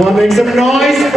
Come on, make some noise